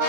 Come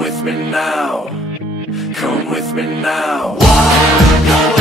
with me now. Come with me now. Come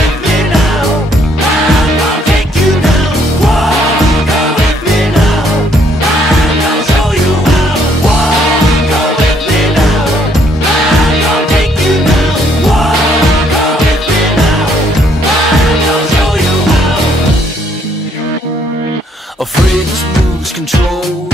Afraid to lose control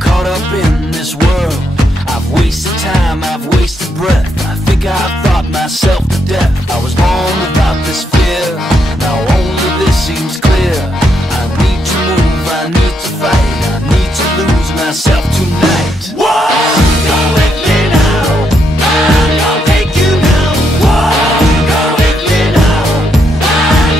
caught up in this world. I've wasted time, I've wasted breath. I think I've thought myself to death. I was born without this fear. Now only this seems clear. I need to move, I need to fight. I need to lose myself tonight. Come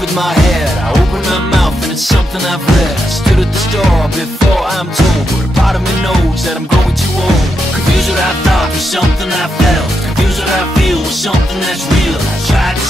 with my head. I open my mouth and it's something I've read. I stood at the store before I'm told, but a part of me knows that I'm growing too old. Confused what I thought was something I felt. Confused what I feel was something that's real. I tried to